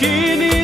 mengapa